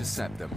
intercept them.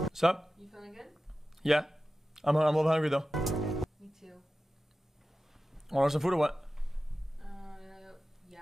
What's up? You feeling good? Yeah. I'm, I'm a little hungry though. Me too. Order some food or what? Uh, yeah.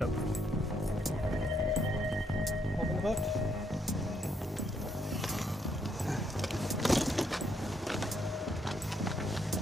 Yep. Open the box.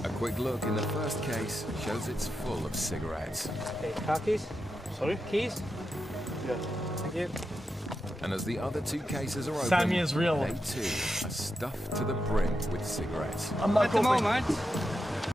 A quick look in the first case shows it's full of cigarettes. Okay, car keys. Sorry? Keys. Yeah. Thank you. And as the other two cases are open, Sammy is real. they too are stuffed to the brim with cigarettes. I'm not At the coping. moment,